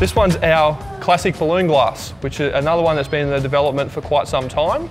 This one's our classic balloon glass, which is another one that's been in the development for quite some time,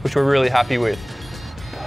which we're really happy with.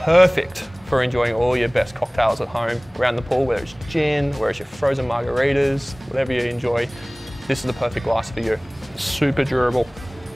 Perfect for enjoying all your best cocktails at home around the pool, whether it's gin, whether it's your frozen margaritas, whatever you enjoy. This is the perfect glass for you. Super durable.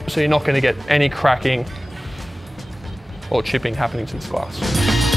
So you're not going to get any cracking or chipping happening to this glass.